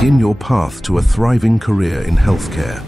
Begin your path to a thriving career in healthcare.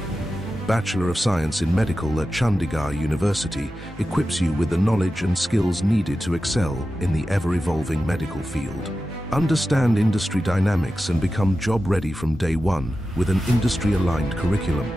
Bachelor of Science in Medical at Chandigarh University equips you with the knowledge and skills needed to excel in the ever-evolving medical field. Understand industry dynamics and become job-ready from day one with an industry-aligned curriculum.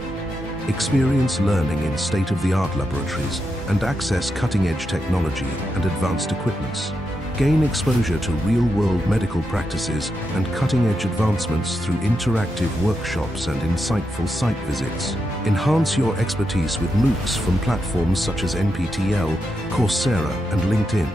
Experience learning in state-of-the-art laboratories and access cutting-edge technology and advanced equipments. Gain exposure to real-world medical practices and cutting-edge advancements through interactive workshops and insightful site visits. Enhance your expertise with MOOCs from platforms such as NPTEL, Coursera and LinkedIn,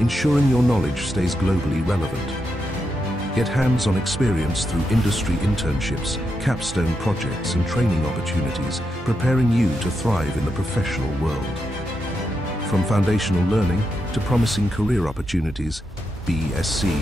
ensuring your knowledge stays globally relevant. Get hands-on experience through industry internships, capstone projects and training opportunities, preparing you to thrive in the professional world. From foundational learning to promising career opportunities, BSc.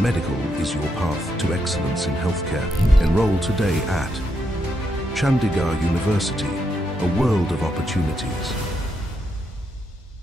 Medical is your path to excellence in healthcare. Enroll today at Chandigarh University, a world of opportunities.